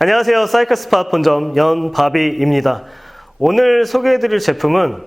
안녕하세요. 사이클스팟 본점 연바비입니다. 오늘 소개해드릴 제품은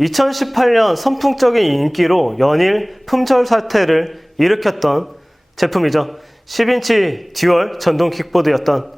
2018년 선풍적인 인기로 연일 품절 사태를 일으켰던 제품이죠. 10인치 듀얼 전동 킥보드였던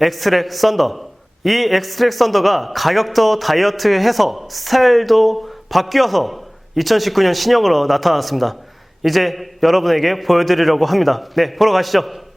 엑스트랙 썬더. 이 엑스트랙 썬더가 가격도 다이어트해서 스타일도 바뀌어서 2019년 신형으로 나타났습니다. 이제 여러분에게 보여드리려고 합니다. 네, 보러 가시죠.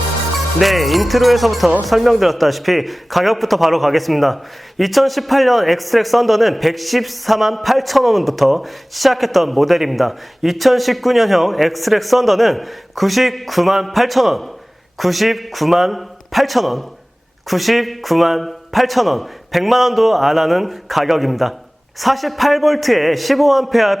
네, 인트로에서부터 설명드렸다시피 가격부터 바로 가겠습니다. 2018년 엑스트랙 썬더는 114만 8천 원부터 시작했던 모델입니다. 2019년형 엑스트랙 썬더는 99만 8천 원, 99만 8천 원, 99만 8천 원, 100만 원도 안 하는 가격입니다. 48V의 15A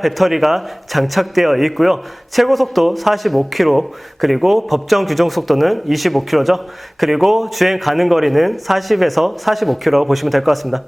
배터리가 장착되어 있고요. 최고 속도 45km, 그리고 법정 규정 속도는 25km죠. 그리고 주행 가능 거리는 40에서 45km 보시면 될 것 같습니다.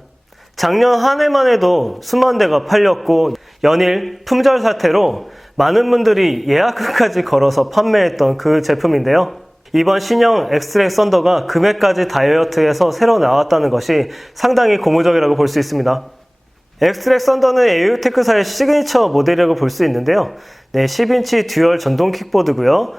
작년 한 해만 해도 수만 대가 팔렸고 연일 품절 사태로 많은 분들이 예약까지 걸어서 판매했던 그 제품인데요. 이번 신형 엑스트랙 썬더가 금액까지 다이어트해서 새로 나왔다는 것이 상당히 고무적이라고 볼 수 있습니다. 엑스트랙 썬더는 에이오테크사의 시그니처 모델이라고 볼 수 있는데요. 네, 10인치 듀얼 전동 킥보드고요.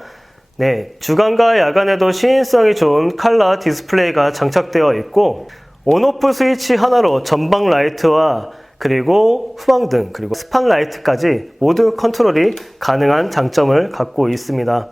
네, 주간과 야간에도 시인성이 좋은 칼라 디스플레이가 장착되어 있고 온오프 스위치 하나로 전방 라이트와 그리고 후방등 그리고 스판 라이트까지 모두 컨트롤이 가능한 장점을 갖고 있습니다.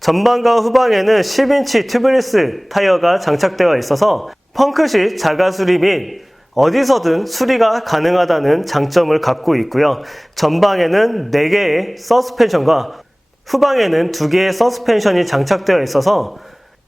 전방과 후방에는 10인치 튜브리스 타이어가 장착되어 있어서 펑크식 자가수리 및 어디서든 수리가 가능하다는 장점을 갖고 있고요. 전방에는 4개의 서스펜션과 후방에는 2개의 서스펜션이 장착되어 있어서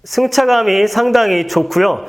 승차감이 상당히 좋고요.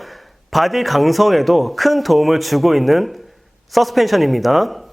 바디 강성에도 큰 도움을 주고 있는 서스펜션입니다.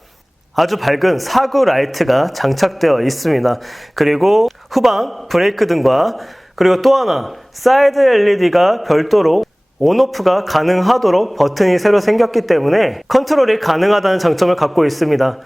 아주 밝은 사구 라이트가 장착되어 있습니다. 그리고 후방 브레이크 등과 그리고 또 하나 사이드 LED가 별도로 온오프가 가능하도록 버튼이 새로 생겼기 때문에 컨트롤이 가능하다는 장점을 갖고 있습니다.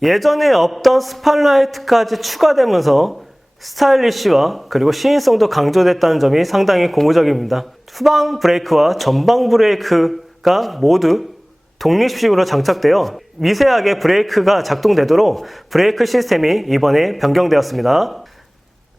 예전에 없던 스팟라이트까지 추가되면서 스타일리쉬와 그리고 시인성도 강조됐다는 점이 상당히 고무적입니다. 후방 브레이크와 전방 브레이크가 모두 독립식으로 장착되어 미세하게 브레이크가 작동되도록 브레이크 시스템이 이번에 변경되었습니다.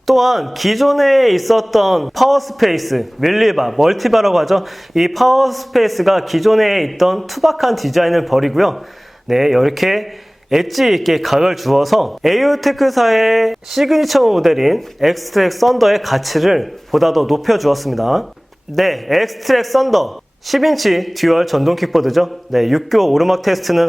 또한 기존에 있었던 파워 스페이스, 밀리바, 멀티바라고 하죠. 이 파워 스페이스가 기존에 있던 투박한 디자인을 버리고요. 네, 이렇게 엣지 있게 각을 주어서 에이오테크사의 시그니처 모델인 엑스트랙 썬더의 가치를 보다 더 높여 주었습니다. 네, 엑스트랙 썬더 10인치 듀얼 전동 킥보드죠. 네, 6교 오르막 테스트는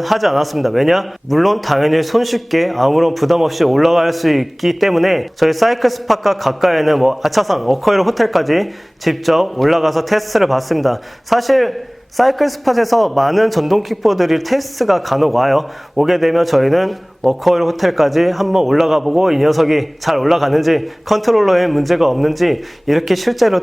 하지 않았습니다. 왜냐? 물론 당연히 손쉽게 아무런 부담 없이 올라갈 수 있기 때문에 저희 사이클 스팟과 가까이는 뭐 아차산, 어커일 호텔까지 직접 올라가서 테스트를 봤습니다. 사실 사이클 스팟에서 많은 전동 킥보드들이 테스트가 간혹 와요. 오게 되면 저희는 워커일 호텔까지 한번 올라가 보고 이 녀석이 잘 올라가는지 컨트롤러에 문제가 없는지 이렇게 실제로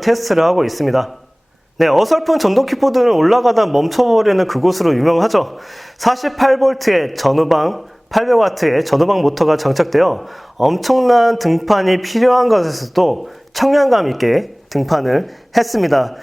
테스트를 하고 있습니다. 네, 어설픈 전동 킥보드는 올라가다 멈춰버리는 그곳으로 유명하죠. 48V의 전후방 800W의 전후방 모터가 장착되어 엄청난 등판이 필요한 것에서도 청량감 있게 등판을 했습니다.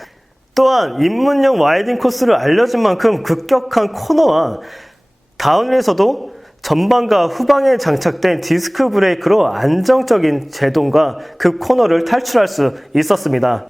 또한 입문용 와이딩 코스를 알려진 만큼 급격한 코너와 다운힐에서도 전방과 후방에 장착된 디스크 브레이크로 안정적인 제동과 그 코너를 탈출할 수 있었습니다.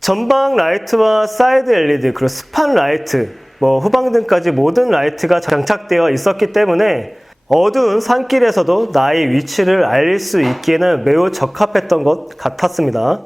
전방 라이트와 사이드 LED 그리고 스판 라이트 뭐 후방등까지 모든 라이트가 장착되어 있었기 때문에 어두운 산길에서도 나의 위치를 알릴 수 있기에는 매우 적합했던 것 같았습니다.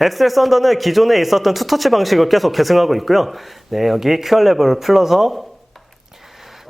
엑셀 썬더는 기존에 있었던 투터치 방식을 계속 계승하고 있고요. 네, 여기 QR 레버를 풀러서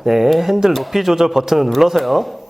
네, 핸들 높이 조절 버튼을 눌러서요.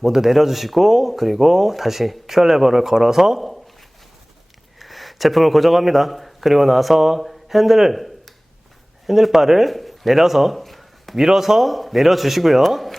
모두 내려주시고 그리고 다시 QR 레버를 걸어서 제품을 고정합니다. 그리고 나서 핸들, 핸들바를 내려서, 밀어서 내려주시고요.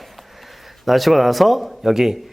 나시고 나서 여기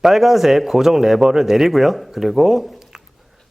빨간색 고정 레버를 내리고요. 그리고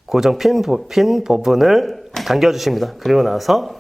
고정 핀, 핀 부분을 당겨주십니다. 그리고 나서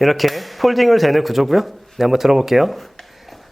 이렇게 폴딩을 되는 구조고요. 네, 한번 들어볼게요.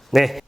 네.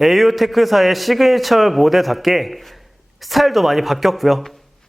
에이오테크사의 시그니처 모델답게 스타일도 많이 바뀌었고요.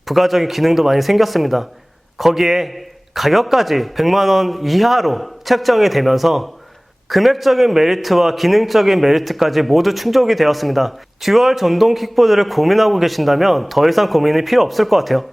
부가적인 기능도 많이 생겼습니다. 거기에 가격까지 100만원 이하로 책정이 되면서 금액적인 메리트와 기능적인 메리트까지 모두 충족이 되었습니다. 듀얼 전동 킥보드를 고민하고 계신다면 더 이상 고민이 필요 없을 것 같아요.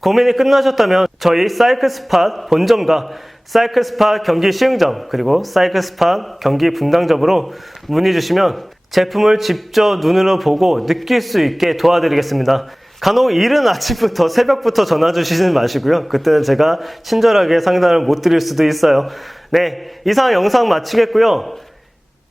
고민이 끝나셨다면 저희 사이클스팟 본점과 사이클스팟 경기 시흥점 그리고 사이클스팟 경기 분당점으로 문의 주시면 제품을 직접 눈으로 보고 느낄 수 있게 도와드리겠습니다. 간혹 이른 아침부터 새벽부터 전화 주시지 마시고요. 그때는 제가 친절하게 상담을 못 드릴 수도 있어요. 네, 이상 영상 마치겠고요.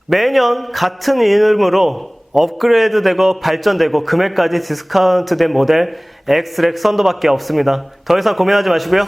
매년 같은 이름으로 업그레이드 되고 발전되고 금액까지 디스카운트 된 모델 엑스렉 썬더밖에 없습니다. 더 이상 고민하지 마시고요.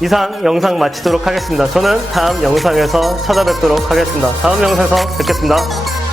이상 영상 마치도록 하겠습니다. 저는 다음 영상에서 찾아뵙도록 하겠습니다. 다음 영상에서 뵙겠습니다.